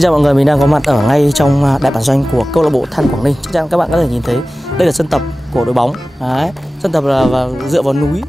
Xin chào mọi người, mình đang có mặt ở ngay trong à, đại bản doanh của câu lạc bộ Than Quảng Ninh. Chắc các bạn có thể nhìn thấy đây là sân tập của đội bóng. Đấy, sân tập là và dựa vào núi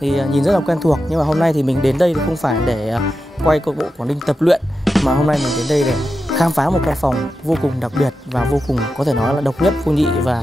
thì à, nhìn rất là quen thuộc. Nhưng mà hôm nay thì mình đến đây không phải để à, quay câu lạc bộ Quảng Ninh tập luyện mà hôm nay mình đến đây để khám phá một căn phòng vô cùng đặc biệt và vô cùng có thể nói là độc nhất vô nhị và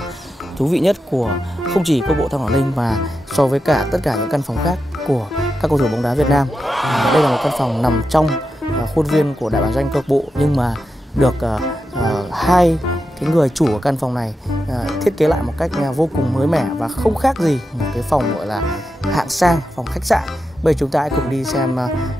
thú vị nhất của không chỉ câu lạc bộ Than Quảng Ninh mà so với cả tất cả những căn phòng khác của các cầu thủ bóng đá Việt Nam. À, đây là một căn phòng nằm trong khuôn viên của đại bản doanh câu bộ nhưng mà được à, à, hai cái người chủ của căn phòng này à, thiết kế lại một cách vô cùng mới mẻ và không khác gì một cái phòng gọi là hạng sang phòng khách sạn. Bây giờ chúng ta hãy cùng đi xem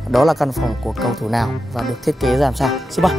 đó là căn phòng của cầu thủ nào và được thiết kế ra làm sao. Xin mời.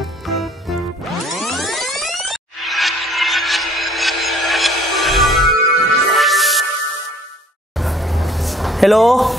Hello.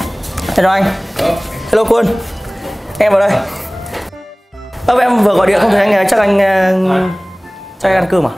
Hello anh. Hello Quân. Em vào đây Ơ em vừa gọi điện không thấy anh chắc anh ờ, chắc anh ăn cơm à?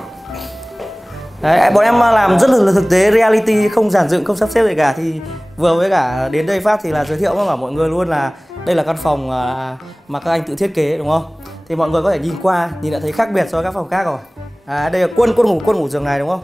Đấy, bọn em làm rất là thực tế reality không giản dựng không sắp xếp gì cả. Thì vừa với cả đến đây phát thì là giới thiệu với cả mọi người luôn là đây là căn phòng à, mà các anh tự thiết kế đúng không? Thì mọi người có thể nhìn qua nhìn đã thấy khác biệt so với các phòng khác rồi. À, đây là quân quân ngủ quân ngủ giường này đúng không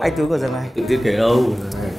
anh tú của giường này. tự thiết kế đâu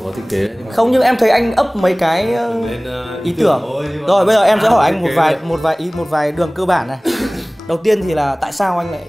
có thiết kế nhưng không nhưng em thấy anh ấp mấy cái ờ, lên ờ, ý tưởng thôi, rồi bây giờ em sẽ hỏi À, anh một vài được. một vài ý một vài đường cơ bản này. Đầu tiên thì là tại sao anh lại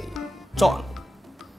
chọn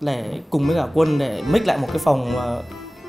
để cùng với cả quân để mix lại một cái phòng ờ,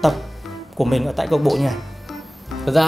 tập của mình ở tại câu bộ như này thật ra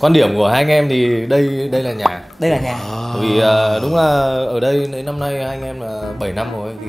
quan điểm của hai anh em thì đây đây là nhà. Đây là nhà. Bởi vì ờ, đúng là ở đây đến năm nay hai anh em là 7 năm rồi thì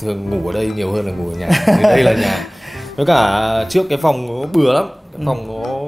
thường ngủ ở đây nhiều hơn là ngủ ở nhà. Thì đây là nhà. Với cả trước cái phòng nó bừa lắm. Ừ. cái phòng nó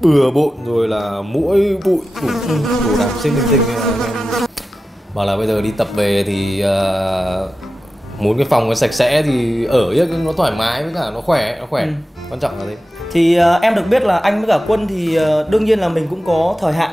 bừa bộn rồi là mũi bụi đủ đủ đạp sinh linh tinh là bảo là bây giờ đi tập về thì ờ, muốn cái phòng nó sạch sẽ thì ở nó thoải mái với cả nó khỏe nó khỏe. Ừ. quan trọng là gì? Thì ờ, em được biết là anh với cả quân thì ờ, đương nhiên là mình cũng có thời hạn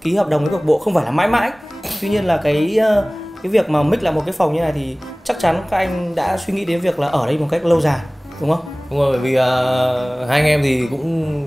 ký hợp đồng với câu lạc bộ không phải là mãi mãi. Tuy nhiên là cái ờ, cái việc mà mix lại một cái phòng như này thì chắc chắn các anh đã suy nghĩ đến việc là ở đây một cách lâu dài đúng không đúng rồi bởi vì ờ, hai anh em thì cũng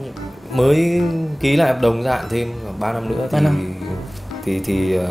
mới ký lại hợp đồng gia hạn thêm 3 năm nữa Ba thì năm. thì thì ờ,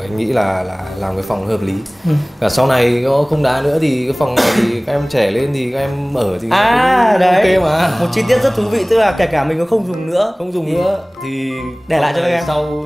anh nghĩ là là làm cái phòng hợp lý Ừ. cả sau này có không đá nữa thì cái phòng này thì các em trẻ lên thì các em ở thì à đấy ok mà một chi tiết rất thú vị tức là kể cả mình có không dùng nữa không dùng thì- nữa thì Để lại cho các em. sau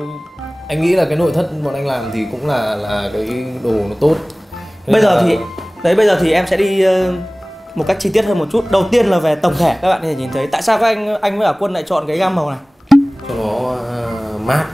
anh nghĩ là cái nội thất bọn anh làm thì cũng là là cái đồ nó tốt Bây giờ là- thì đấy bây giờ thì em sẽ đi ờ, một cách chi tiết hơn một chút. Đầu tiên là về tổng thể các bạn có thể nhìn thấy tại sao các anh anh với cả quân lại chọn cái gam màu này? Cho nó à, mát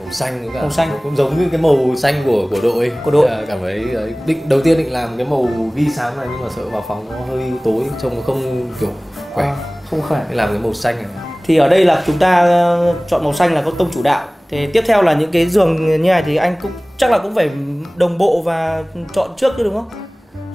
màu xanh với cả Màu xanh. cũng giống như cái màu xanh của của đội. Của đội. Là cảm thấy đấy, định đầu tiên định làm cái màu ghi sáng này nhưng mà sợ vào phòng nó hơi tối trông nó không kiểu khỏe. À, không khỏe. Làm cái màu xanh này thì ở đây là chúng ta ờ, chọn màu xanh là có tông chủ đạo. Thì tiếp theo là những cái giường như này thì anh cũng chắc là cũng phải đồng bộ và chọn trước chứ đúng không?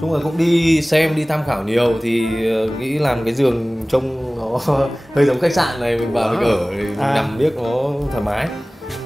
Chung là cũng đi xem đi tham khảo nhiều thì ờ, nghĩ làm cái giường trông nó hơi giống khách sạn này mình vào mình ở thì mình À. nằm biết nó thoải mái.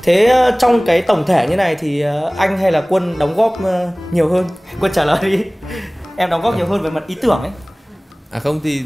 Thế ờ, trong cái tổng thể như này thì ờ, anh hay là quân đóng góp ờ, nhiều hơn? Quân trả lời đi. Em đóng góp nhiều hơn về mặt ý tưởng ấy À không thì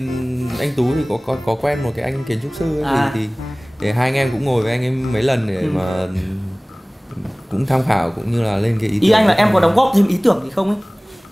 anh Tú thì có có, có quen một cái anh kiến trúc sư ấy, À. thì, thì hai anh em cũng ngồi với anh em mấy lần để Ừ. mà cũng tham khảo cũng như là lên cái ý ý tưởng anh là em có đóng góp thêm ý tưởng gì không ấy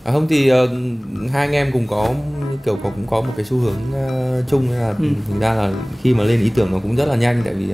À không thì ờ, hai anh em cùng có kiểu có cũng có một cái xu hướng ờ, chung là Ừ. thực ra là khi mà lên ý tưởng nó cũng rất là nhanh tại vì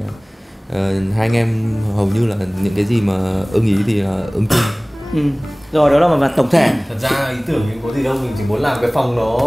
ờ, hai anh em hầu như là những cái gì mà ưng ý thì là ứng chung. ừ. Rồi đó là mặt tổng thể. Thật ra ý tưởng thì có gì đâu mình chỉ muốn làm cái phòng nó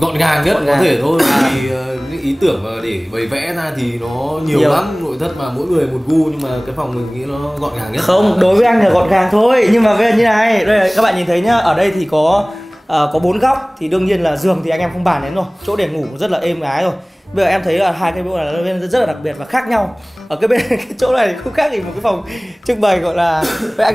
gọn gàng nhất Gọn có gàng. thể thôi thì ờ, cái ý tưởng mà để bày vẽ ra thì nó nhiều, Nhiều. lắm nội thất mà mỗi người một gu nhưng mà cái phòng mình nghĩ nó gọn gàng nhất. Không đối với anh là gọn gàng thôi nhưng mà giờ như này đây là các bạn nhìn thấy nhá ở đây thì có ờ, có bốn góc thì đương nhiên là giường thì anh em không bàn đến rồi chỗ để ngủ rất là êm ái rồi bây giờ em thấy là hai cái bộ là bên rất là đặc biệt và khác nhau. Ở cái bên cái chỗ này không khác gì một cái phòng trưng bày gọi là vậy anh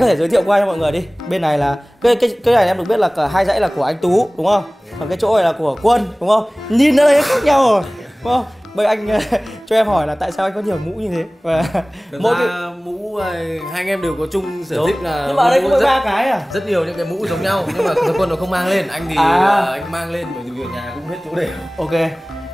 có thể giới thiệu qua cho mọi người đi. Bên này là cái cái cái này em được biết là cả hai dãy là của anh tú đúng không? Còn cái chỗ này là của quân đúng không? Nhìn nó thấy khác nhau rồi đúng không? Bây anh cho em hỏi là tại sao anh có nhiều mũ như thế? Và Thật mỗi ra cái mũ ờ, hai anh em đều có chung sở thích là nhưng mà ở đây có mỗi rất, ba cái à? rất nhiều những cái mũ giống nhau. Nhưng mà quân nó không mang lên anh thì À. ờ, anh mang lên bởi vì ở nhà cũng hết chỗ để Ok.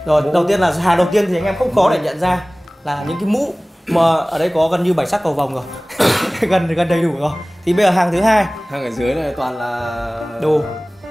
Rồi, Mũ. đầu tiên là hàng đầu tiên thì anh em không khó để nhận ra là những cái mũ mà ở đây có gần như bảy sắc cầu vồng rồi. Gần gần đầy đủ rồi. Thì bây giờ hàng thứ hai. Hàng ở dưới này toàn là Đồ.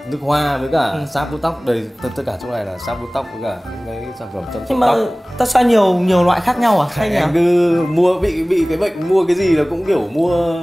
nước hoa với cả Ừ. sáp vuốt tóc. Đầy tất, tất cả trong này là sáp vuốt tóc với cả những cái sản phẩm chăm sóc nhưng mà tóc. tại sao nhiều nhiều loại khác nhau à? Hay là cứ mua bị bị cái bệnh mua cái gì là cũng kiểu mua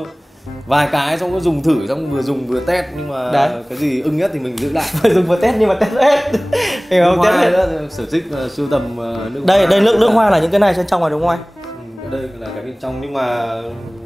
vài cái xong có dùng thử xong vừa dùng vừa test nhưng mà Đấy. cái gì ưng nhất thì mình giữ lại. Vừa dùng vừa test nhưng mà test hết. Hiểu không? Test hết. sở thích là sưu tầm ờ, nước đây hoa. đây nước nước hoa là những cái này trên trong này đúng không anh? Ừ, đây là cái bên trong nhưng mà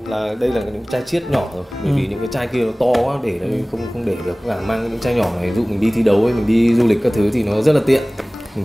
là đây là những chai chiết nhỏ rồi. Bởi Ừ. vì những cái chai kia nó to quá để đây không không để được. Cả mang những chai nhỏ này dụ mình đi thi đấu ấy mình đi du lịch các thứ thì nó rất là tiện.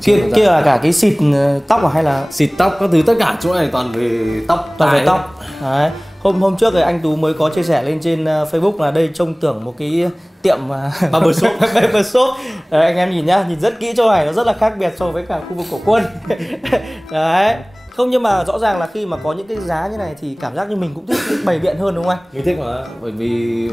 Kia kia là cả cái xịt ờ, tóc à hay là? Xịt tóc các thứ tất cả chỗ này toàn về tóc toàn về tóc. đấy hôm hôm trước thì anh tú mới có chia sẻ lên trên ờ, facebook là đây trông tưởng một cái tiệm uh, barber shop. Barber shop. Đấy, anh em nhìn nhá nhìn rất kỹ chỗ này nó rất là khác biệt so với cả khu vực của quân. Đấy không nhưng mà rõ ràng là khi mà có những cái giá như này thì cảm giác như mình cũng thích bày biện hơn đúng không anh? Mình thích mà bởi vì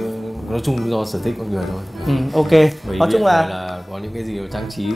nói chung do sở thích con người thôi. Ừ, ok. Bởi nói chung là là có những cái gì trang trí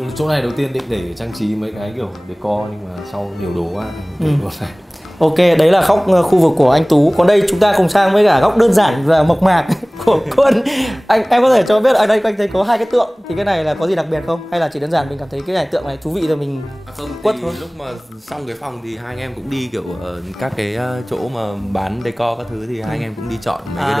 chỗ này đầu tiên định để trang trí mấy cái kiểu decor nhưng mà sau nhiều đồ quá Ừ. để đồ này Ok, đấy là góc ờ, khu vực của anh Tú. Còn đây chúng ta cùng sang với cả góc đơn giản và mộc mạc của quân. Anh em có thể cho biết ở đây anh thấy có hai cái tượng thì cái này là có gì đặc biệt không? Hay là chỉ đơn giản mình cảm thấy cái này tượng này thú vị rồi mình À không, Quất thôi. lúc mà xong cái phòng thì hai anh em cũng đi kiểu ở các cái ờ, chỗ mà bán decor các thứ thì hai anh em cũng đi chọn mấy À. cái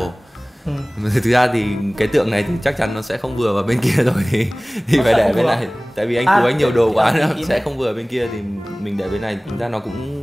đồ ừ. Thực ra thì cái tượng này thì chắc chắn nó sẽ không vừa vào bên kia rồi thì thì Nó phải để bên này tại vì anh À, tú anh nhiều đồ quá nữa ý sẽ không vừa bên kia thì mình để bên này thực ra nó cũng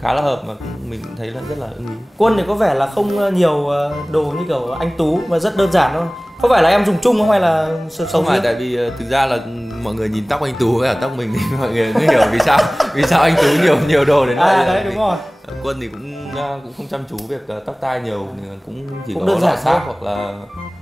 khá là hợp mà mình cũng thấy là rất là ưng ý Quân thì có vẻ là không ờ, nhiều ờ, đồ như kiểu anh Tú mà rất đơn giản thôi. Có phải là em dùng chung không hay là sống không phải tại vì ờ, thực ra là mọi người nhìn tóc anh tú với cả tóc mình thì mọi người mới hiểu vì sao vì sao anh tú nhiều nhiều đồ đến À đấy đúng rồi. Ờ, quân thì cũng cũng không chăm chú việc tóc tai nhiều cũng chỉ Cũng có đơn giản thôi. hoặc là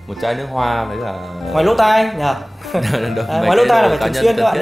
một chai nước hoa với cả Ngoài lỗ tai nhỉ? À, ngoài lỗ tai là phải thường xuyên các bạn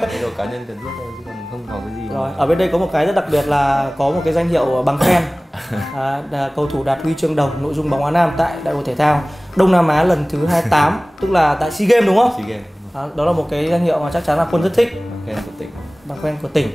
cái đồ cá nhân cần thiết thôi chứ còn không có cái gì Rồi, ở bên đây có một cái rất đặc biệt là có một cái danh hiệu bằng khen à, cầu thủ đạt huy chương đồng nội dung bóng đá nam tại đại hội thể thao Đông Nam Á lần thứ 28 tức là tại SEA Games đúng không? SEA Games Đó, đó là một cái danh hiệu mà chắc chắn là quân rất thích bằng khen của tỉnh bằng khen của tỉnh.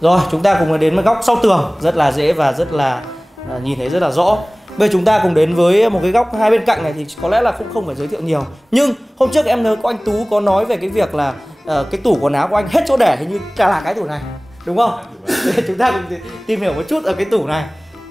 Rồi, chúng ta cùng đến với góc sau tường rất là dễ và rất là à, nhìn thấy rất là rõ. Bây giờ chúng ta cùng đến với một cái góc hai bên cạnh này thì có lẽ là cũng không phải giới thiệu nhiều. Nhưng hôm trước em nhớ có anh Tú có nói về cái việc là ờ, cái tủ quần áo của anh hết chỗ để hình như cả là cái tủ này. Đúng không? Để chúng ta cùng ti- tìm hiểu một chút ở cái tủ này.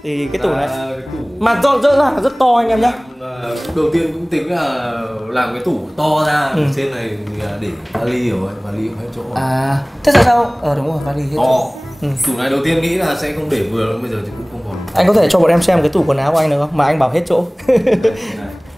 Thì cái tủ này cái tủ mà rõ rõ ràng là rất to anh em nhé. Ờ, đầu tiên cũng tính là làm cái tủ to ra Ừ. trên này để vali rồi vali cũng hết chỗ rồi. À, thế tại sao? Ờ đúng rồi, vali hết to chỗ. Ừ. tủ này đầu tiên nghĩ là sẽ không để vừa bây giờ thì cũng không còn Anh có thể cho bọn em xem cái tủ quần áo của anh được không? Mà anh bảo hết chỗ.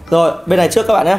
Rồi, bên này trước các bạn nhé.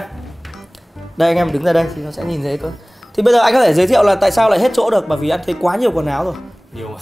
Đây anh em đứng ra đây thì nó sẽ nhìn thấy cơ. Thì bây giờ anh có thể giới thiệu là tại sao lại hết chỗ được bởi vì anh thấy quá nhiều quần áo rồi. nhiều mà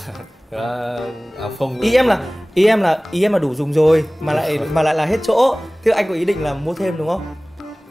là áo phông. Ý em là ý em là ý em là đủ dùng rồi mà lại mà lại là hết chỗ. Thế anh có ý định là mua thêm đúng không?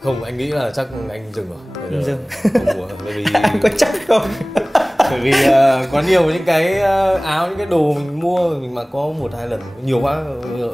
không anh nghĩ là chắc anh dừng rồi giờ Dừng. không mua bởi vì Anh có chắc không? bởi vì ờ, có nhiều những cái ờ, áo những cái đồ mình mua mình mặc có một hai lần nhiều quá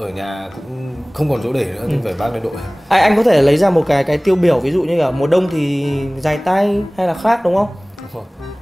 ở nhà cũng không còn chỗ để nữa Ừ. thì phải vác lên đội Anh anh có thể lấy ra một cái cái tiêu biểu ví dụ như là mùa đông thì dài tay hay là khác đúng không?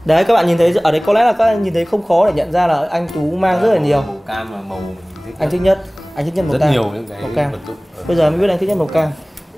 Đấy các bạn nhìn thấy ở đấy có lẽ là các bạn nhìn thấy không khó để nhận ra là anh Tú mang rất là nhiều. màu cam là màu thích Anh thích nhất, anh thích nhất màu rất cam. nhiều những cái Màu cam. Bây giờ mới biết anh thích nhất màu cam.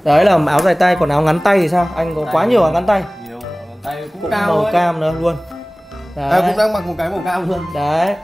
Đấy là áo dài tay còn áo ngắn tay thì sao? Anh có quá nhiều áo ngắn tay. nhiều ngón tay cũng, Cũng cao màu ấy. cam nữa luôn. Đấy. à, cũng đang mặc một cái màu cam luôn Đấy.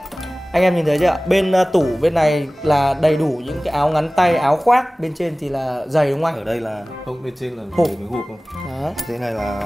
Anh em nhìn thấy chưa ạ? Bên uh, tủ bên này là đầy đủ những cái áo ngắn tay, áo khoác, bên trên thì là giày đúng không anh? ở đây là không bên trên là Hộp. mấy hộp không Đấy. thế này là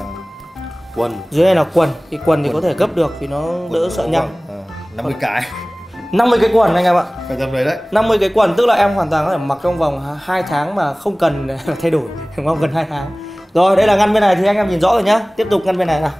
quần Dưới này là quần, thì quần thì có thể gấp được vì nó đỡ sợ nhăn. à, 50 cái 50 cái quần anh em ạ. phải tầm đấy đấy 50 cái quần tức là em hoàn toàn có thể mặc trong vòng 2 tháng mà không cần thay đổi, đúng không? Gần 2 tháng. Rồi, đây là ngăn bên này thì anh em nhìn rõ rồi nhá. Tiếp tục ngăn bên này nào.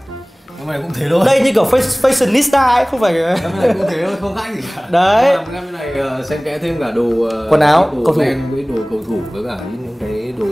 Cái này cũng thế thôi Đây như kiểu fashionista ấy, không phải cái này cũng thế thôi không khác gì cả Đấy. Làm cái này ờ, xen kẽ thêm cả đồ ờ, Quần áo, đồ cầu thủ. men với đồ cầu thủ với cả những cái đồ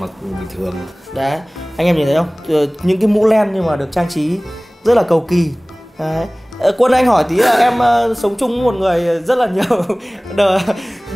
mặc bình thường Đấy, anh em nhìn thấy không? Ờ, Những cái mũ len nhưng mà được trang trí rất là cầu kỳ. Đấy. Ờ, Quân anh hỏi tí là em ờ, sống chung với một người rất là nhiều đồ,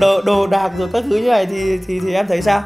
đồ, đồ đạc rồi các thứ như này thì thì thì em thấy sao?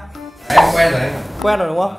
em quen rồi Quen rồi đúng không?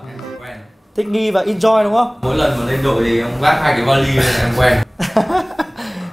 Thích nghi và enjoy đúng không? mỗi lần mà lên đội thì ông vác hai cái vali là em quen.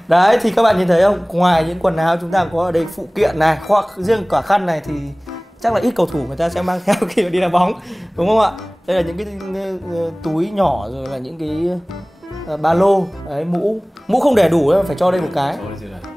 Đấy thì các bạn nhìn thấy không? Ngoài những quần áo chúng ta có ở đây phụ kiện này hoặc riêng cả khăn này thì chắc là ít cầu thủ người ta sẽ mang theo khi mà đi đá bóng đúng không ạ? Đây là những cái uh, túi nhỏ rồi là những cái uh, ba lô đấy mũ. Mũ không đầy đủ đâu phải cho đây một cái.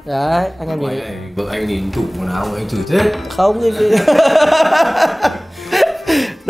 Đấy anh em nhìn này vợ anh nhìn tủ quần áo của anh chửi chết không gì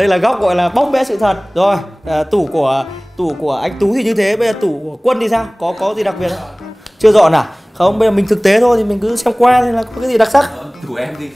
đây là góc gọi là bóc bẽ sự thật. Rồi à, tủ của tủ của anh tú thì như thế. Bây giờ tủ của quân thì sao? Có có gì đặc biệt không? Chưa dọn à? Không bây giờ mình thực tế thôi thì mình cứ xem qua thì là có cái gì đặc sắc. Thủ em thì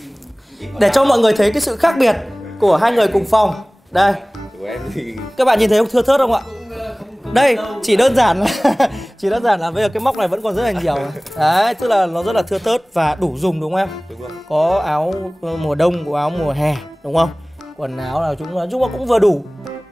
để cho mọi người thấy cái sự khác biệt của hai người cùng phòng. Đây. Thủ em thì các bạn nhìn thấy không? Thưa thớt không ạ? Đây chỉ đơn giản là chỉ đơn giản là bây giờ cái móc này vẫn còn rất là nhiều. Đấy tức là nó rất là thưa thớt và đủ dùng đúng không em? Đúng có áo mùa đông có áo mùa hè đúng không quần áo là chúng nói chung là cũng vừa đủ.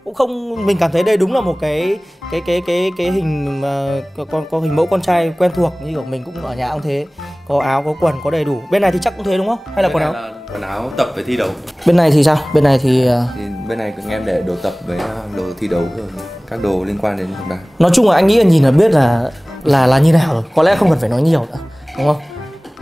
Cũng không mình cảm thấy đây đúng là một cái cái cái cái cái hình mà có, có, hình mẫu con trai quen thuộc như của mình cũng ở nhà cũng thế. Có áo có quần có đầy đủ. Bên này thì chắc cũng thế đúng không? Hay là quần áo? quần áo tập với thi đấu. bên này thì sao? Bên này thì ờ, Thì bên này các em để đồ tập với uh, đồ thi đấu rồi các đồ liên quan đến bóng đá. nói chung là anh nghĩ là nhìn là biết là là là như nào rồi. Có lẽ không cần phải nói nhiều nữa đúng không?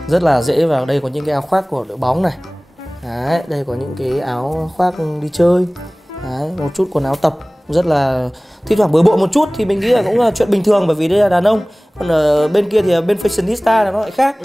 Rất là dễ vào. Đây có những cái áo khoác của đội bóng này đấy đây có những cái áo khoác đi chơi. Đấy một chút quần áo tập rất là thi thoảng bừa bộn một chút thì mình nghĩ là cũng là chuyện bình thường bởi vì đây là đàn ông. Còn ở bên kia thì bên fashionista là nó lại khác.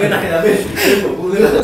Bên này là bên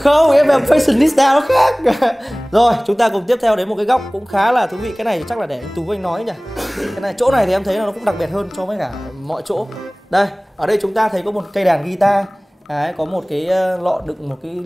không em là fashionista nó khác. Rồi chúng ta cùng tiếp theo đến một cái góc cũng khá là thú vị. Cái này chắc là để anh tú anh nói nhỉ. Cái này chỗ này thì em thấy là nó cũng đặc biệt hơn so với cả mọi chỗ. Đây ở đây chúng ta thấy có một cây đàn guitar. Đấy, có một cái ờ, lọ đựng một cái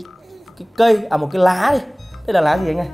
cái cây à một cái lá đi. Đây là lá gì anh ơi?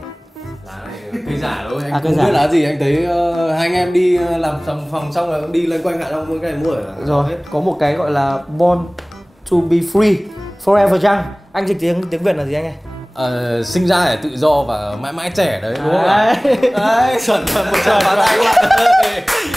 Cây giả thôi anh À, không biết lá gì. Anh thấy ờ, hai anh em đi ờ, làm phòng phòng xong là đi lên quanh hạ long mỗi cái này mua ở rồi có một cái gọi là born to be free forever young. Anh dịch tiếng tiếng việt là gì anh ơi? Ờ, sinh ra để tự do và mãi mãi trẻ đấy đúng không ạ? Đấy. Chuẩn một chuẩn phá tay quá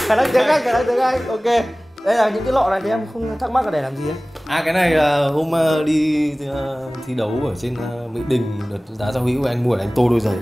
khả năng tiếng anh khả năng tiếng anh. Ok đây là những cái lọ này thì em không thắc mắc là để làm gì ấy À cái này là hôm ờ, đi ờ, thi đấu ở trên ờ, Mỹ Đình đợt giá giao hữu anh mua để anh tô đôi giày.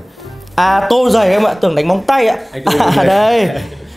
À tô giày em ạ, tưởng đánh móng tay ạ. Anh tô À, đây.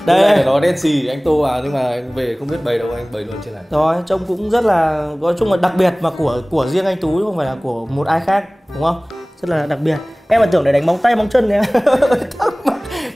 Đây. nó đen xì anh tô vào nhưng mà anh về không biết bày đâu anh bày luôn trên này. Rồi, trông cũng rất là nói chung là đặc biệt mà của của riêng anh Tú chứ không phải là của một ai khác, đúng không? Rất là đặc biệt. Em mà tưởng để đánh móng tay móng chân này.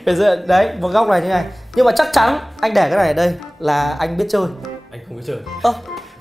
Bây giờ đấy, một góc này như này. Nhưng mà chắc chắn anh để cái này ở đây là anh biết chơi. Anh không biết chơi. Ơ,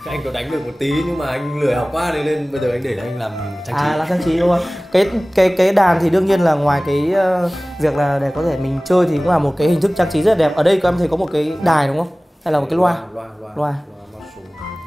Anh có đánh được một tí nhưng mà anh lười học quá nên lên bây giờ anh để anh làm trang trí. à là trang trí đúng không? Cái cái cái đàn thì đương nhiên là ngoài cái ờ, việc là để có thể mình chơi thì cũng là một cái hình thức trang trí rất là đẹp. Ở đây các em thấy có một cái đài đúng không? Hay là một cái loa? loa loa Loa. loa.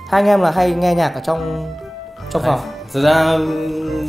Hai anh em là hay nghe nhạc ở trong trong phòng. Thực ra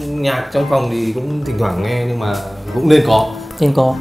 nhạc trong phòng thì cũng thỉnh thoảng nghe nhưng mà cũng nên có. trên có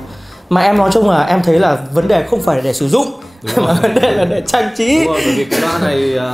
mà em nói chung là em thấy là vấn đề không phải để sử dụng Đúng mà vấn đề là để trang trí. Đúng rồi, bởi vì cái loa này à,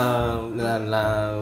là là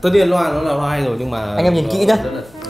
tất nhiên loa nó là loa hay rồi nhưng mà Anh em nhìn nó kỹ nhá.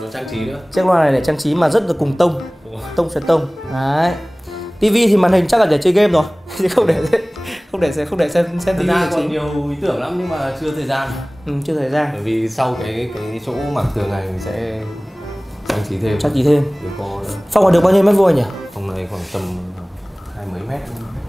nó trang trí nữa. chiếc loa này để trang trí mà rất là cùng tông. Tông xuyên tông. Đấy. Tivi thì màn hình chắc là để chơi game rồi chứ không để không để không để xem xem tivi còn nhiều ý tưởng lắm nhưng mà chưa thời gian. ừ, chưa thời gian. Bởi vì sau cái cái chỗ mặt tường này mình sẽ trang trí thêm. trang trí thêm. Phòng ở được bao nhiêu mét vuông nhỉ? Phòng này khoảng tầm hai mấy mét,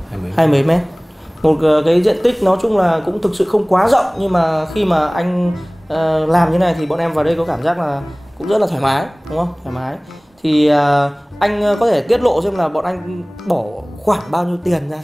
hai mấy. hai mấy mét. Một ờ, cái diện tích nói chung là cũng thực sự không quá rộng nhưng mà khi mà anh ờ, làm như này thì bọn em vào đây có cảm giác là cũng rất là thoải mái đúng không? Thoải mái. Thì ờ, anh có thể tiết lộ xem là bọn anh bỏ khoảng bao nhiêu tiền ra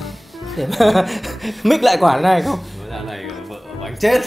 để mà mix lại quả này không? Nói ra này vợ của anh chết.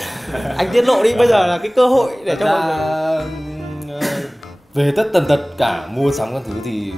anh tiết lộ đi bây giờ là cái cơ hội để cho Thật mọi ra, người ờ, về tất tần tật cả mua sắm các thứ thì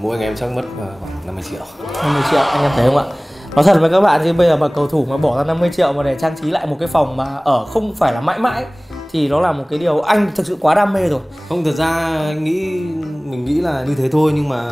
mỗi anh em chắc mất ờ, khoảng 50 triệu 50 triệu anh em thấy không ạ nói thật với các bạn chứ bây giờ mà cầu thủ mà bỏ ra 50 triệu mà để trang trí lại một cái phòng mà ở không phải là mãi mãi thì nó là một cái điều anh thực sự quá đam mê rồi không thật ra anh nghĩ mình nghĩ là như thế thôi nhưng mà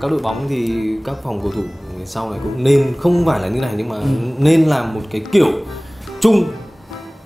các đội bóng thì các phòng cầu thủ sau này cũng nên không phải là như này nhưng mà Ừ. nên làm một cái kiểu chung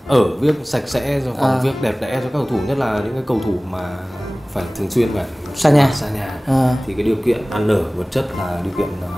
ở việc sạch sẽ rồi còn À. việc đẹp đẽ cho các cầu thủ nhất là những cái cầu thủ mà phải thường xuyên phải Xa nhà. xa nhà. À, thì cái điều kiện ăn ở vật chất là điều kiện ờ,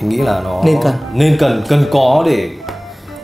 anh nghĩ là nó Nên cần. nên cần cần có để,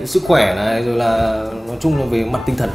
để sức khỏe này rồi là nói chung là về mặt tinh thần.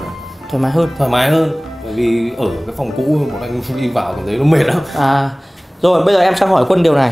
Thoải mái hơn. Thoải mái hơn. Bởi vì ở cái phòng cũ bọn anh đi vào cảm thấy nó mệt lắm. À. Rồi bây giờ em sang hỏi quân điều này.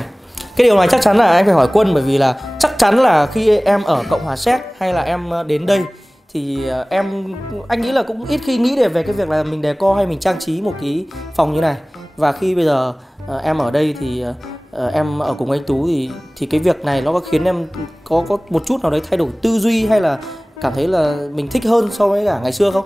Cái điều này chắc chắn là anh phải hỏi quân bởi vì là chắc chắn là khi em ở cộng hòa séc hay là em ờ, đến đây thì ờ, em anh nghĩ là cũng ít khi nghĩ về cái việc là mình đề co hay mình trang trí một cái phòng như này và khi bây giờ ờ, em ở đây thì ờ, em ở cùng anh Tú thì thì cái việc này nó có khiến em có có một chút nào đấy thay đổi tư duy hay là cảm thấy là mình thích hơn so với cả ngày xưa không?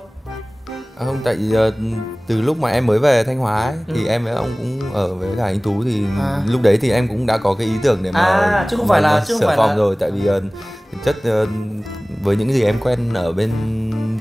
À, không tại vì, ờ, từ lúc mà em mới về Thanh Hóa ấy, thì Ừ. em với ông cũng ở với cả anh Tú thì À. lúc đấy thì em cũng đã có cái ý tưởng để mà À, chứ không phải là- chứ không sửa phải phòng là- rồi tại vì chất với những gì em quen ở bên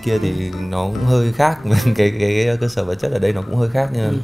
kia thì nó cũng hơi khác. Cái cái cơ sở vật chất ở đây nó cũng hơi khác nhưng Ừ.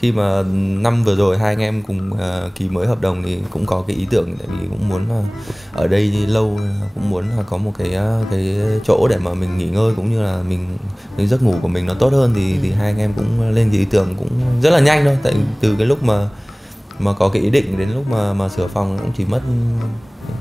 khi mà năm vừa rồi hai anh em cùng ờ, ký mới hợp đồng thì cũng có cái ý tưởng tại vì cũng muốn là ở đây lâu cũng muốn là có một cái ờ, cái chỗ để mà mình nghỉ ngơi cũng như là mình cái giấc ngủ của mình nó tốt hơn thì thì hai anh em cũng lên cái ý tưởng cũng rất là nhanh thôi. Tại từ cái lúc mà mà có cái ý định đến lúc mà mà sửa phòng cũng chỉ mất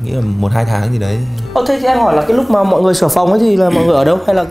nghĩ là một hai tháng gì đấy. Ờ thế thì em hỏi là cái lúc mà mọi người sửa phòng ấy thì là mọi người ở đâu hay là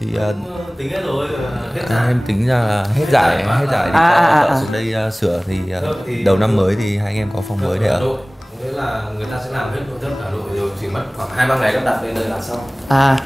thì ờ, tính hết rồi hết à, em tính ra là hết giải hết giải thì À, à, à, à. xuống đây ờ, sửa thì ờ, Vâng, thì- đầu năm mới thì hai anh em có phòng mới để ở nghĩa là người ta sẽ làm hết nội thất Hà Nội rồi chỉ mất khoảng hai ba ngày lắp đặt lên đây là xong. À,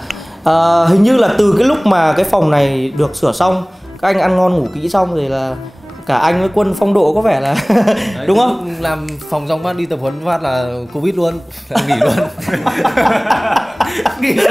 ờ, hình như là từ cái lúc mà cái phòng này được sửa xong các anh ăn ngon ngủ kỹ xong rồi là cả anh với quân phong độ có vẻ là đúng không? làm phòng xong phát đi tập huấn phát là covid luôn là nghỉ luôn Nghỉ luôn.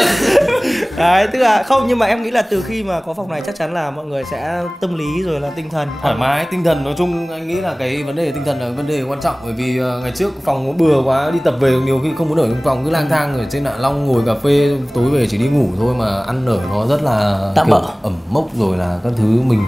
Đấy, tức là không nhưng mà em nghĩ là từ khi mà có phòng này chắc chắn là mọi người sẽ tâm lý rồi là tinh thần thoải mái tinh thần nói chung anh nghĩ là cái vấn đề tinh thần là vấn đề quan trọng bởi vì ờ, ngày trước phòng nó bừa quá đi tập về nhiều khi không muốn ở trong phòng cứ lang thang ở trên hạ long ngồi cà phê tối về chỉ đi ngủ thôi mà ăn ở nó rất là Tạm bợ. ẩm mốc rồi là các thứ mình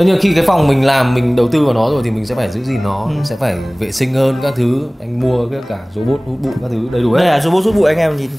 tất nhiên khi cái phòng mình làm mình đầu tư vào nó rồi thì mình sẽ phải giữ gìn nó sẽ phải vệ sinh hơn các thứ. Anh mua cái cả robot hút bụi các thứ đầy đủ hết. Đây là robot rút bụi anh em nhìn.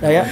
Đấy á.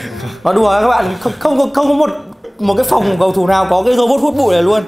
Nói đùa các bạn không không không, có một một cái phòng cầu thủ nào có cái robot hút bụi này luôn.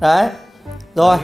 Đấy. Rồi.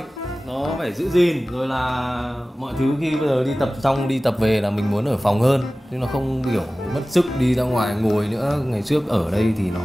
Nó phải giữ gìn rồi là mọi thứ khi bây giờ đi tập xong đi tập về là mình muốn ở phòng hơn. Chứ nó không kiểu mất sức đi ra ngoài ngồi nữa. Ngày trước ở đây thì nó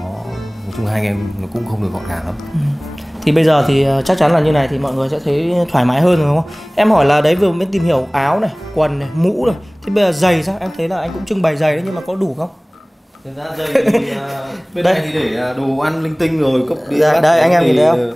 nói chung hai anh em nó cũng không được gọn gàng lắm thì bây giờ thì ờ, chắc chắn là như này thì mọi người sẽ thấy thoải mái hơn rồi đúng không? Em hỏi là đấy vừa mới tìm hiểu áo này quần này mũ này thế bây giờ giày sao? Em thấy là anh cũng trưng bày giày đấy nhưng mà có đủ không? Thực ra đây thì à, bên Đây. này thì để à, đồ ăn linh tinh rồi cốc đĩa Dạ, đây, anh em nhìn thấy không?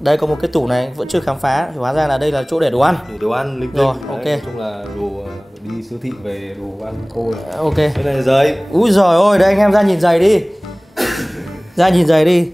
đây có một cái tủ này vẫn chưa khám phá. Thì hóa ra là đây là chỗ để đồ ăn. Để đồ ăn linh tinh. Rồi, Đấy, ok. nói chung là đồ đi siêu thị về đồ ăn thôi ok. cái này giấy Úi giời ơi, đây anh em ra nhìn giày đi. Ra nhìn giày đi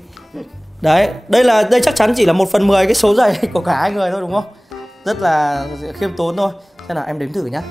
Đấy, đây là đây chắc chắn chỉ là 1 phần 10 cái số giày của cả hai người thôi đúng không? Rất là khiêm tốn thôi. Xem nào em đếm thử nhá.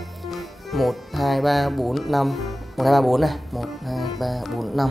1, 2, 3, 4, 5 1, 2, 3, 4 này. 1, 2, 3, 4, 5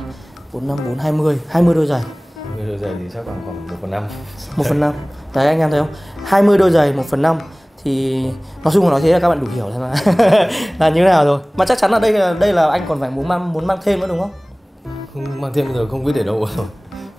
4, 5, 4, 20 20 đôi giày. Bây giờ giày thì chắc khoảng khoảng một phần năm. 1 phần 5 Đấy anh em thấy không? 20 đôi giày 1 phần 5 thì nói chung là nói thế là các bạn đủ hiểu thôi mà. Là như thế nào rồi? Mà chắc chắn là đây là đây là anh còn phải muốn mang muốn mang thêm nữa đúng không? Không mang thêm bây giờ không biết để đâu rồi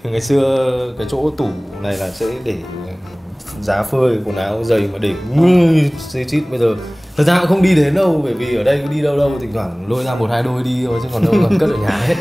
ngày xưa cái chỗ tủ này là sẽ để giá phơi quần áo giày mà để mười xê chít. Bây giờ thật ra cũng không đi đến đâu bởi vì ở đây đi đâu đâu thỉnh thoảng lôi ra một hai đôi đi thôi chứ còn đâu còn cất ở nhà hết.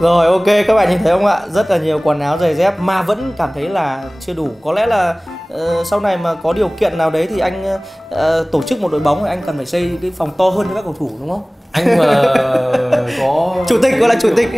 Rồi ok các bạn nhìn thấy không ạ? Rất là nhiều quần áo giày dép mà vẫn cảm thấy là chưa đủ. Có lẽ là ờ, sau này mà có điều kiện nào đấy thì anh ờ, tổ chức một đội bóng thì anh cần phải xây cái phòng to hơn cho các cầu thủ đúng không? anh mà có Chủ tịch gọi là chủ tịch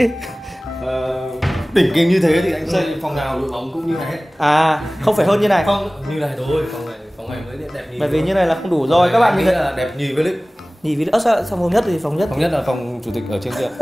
đỉnh kinh như thế thì anh xây phòng nào đội bóng cũng như này hết. À không phải hơn như này. Không như này thôi phòng này phòng này mới đẹp nhì Bởi vì như này là không đủ rồi. Các bạn nghĩ là đẹp nhì với lịch vì nữa sao xong phòng nhất thì phòng nhất? Phòng nhất là phòng chủ tịch ở trên kia.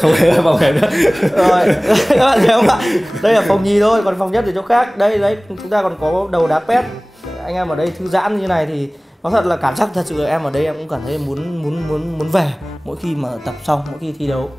Không phải là phòng này nữa. Rồi các bạn thấy không ạ? Đây là phòng nhì thôi còn phòng nhất thì chỗ khác. Đây đấy chúng ta còn có đầu đá pet. Anh em ở đây thư giãn như này thì Nói thật là cảm giác thật sự là em ở đây em cũng cảm thấy muốn muốn muốn muốn về mỗi khi mà tập xong mỗi khi thi đấu.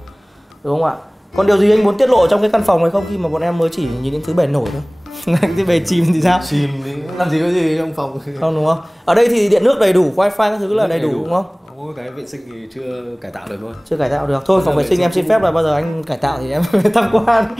Đúng không ạ còn điều gì anh muốn tiết lộ trong cái căn phòng này không? Khi mà bọn em mới chỉ nhìn những thứ bề nổi thôi. Thứ bề chìm thì sao? Chìm thì làm gì có gì trong phòng. Không đúng không? Ở đây thì điện nước đầy đủ wifi các thứ là đầy đủ đúng không? Mỗi cái vệ sinh thì chưa cải tạo được thôi. Chưa cải tạo được. Thôi phòng vệ sinh em xin phép là bao giờ anh cải tạo thì em tham quan.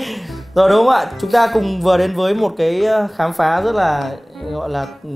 Rồi đúng không ạ? Chúng ta cùng vừa đến với một cái ờ, khám phá rất là gọi là ừ,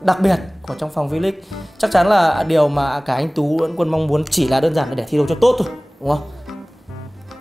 đặc biệt của trong phòng V-League chắc chắn là điều mà cả anh Tú lẫn Quân mong muốn chỉ là đơn giản là để thi đấu cho tốt thôi đúng không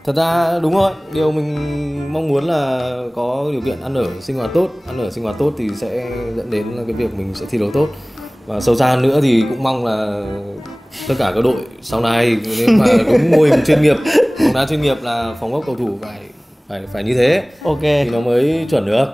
Thật ra đúng rồi, điều mình mong muốn là có điều kiện ăn ở sinh hoạt tốt Ăn ở sinh hoạt tốt thì sẽ dẫn đến cái việc mình sẽ thi đấu tốt. Và sâu xa nữa thì cũng mong là tất cả các đội sau này nếu mà đúng mô hình chuyên nghiệp bóng đá chuyên nghiệp là phòng ốc cầu thủ phải phải phải như thế ok. thì nó mới chuẩn được.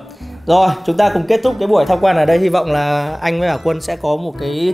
Rồi chúng ta cùng kết thúc cái buổi tham quan ở đây. Hy vọng là anh với cả quân sẽ có một cái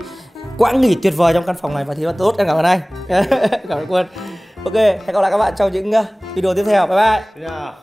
quãng nghỉ tuyệt vời trong căn phòng này và thì là tốt. Em cảm ơn anh. Cảm ơn quân ok hẹn gặp lại các bạn trong những ờ, video tiếp theo bye bye yeah.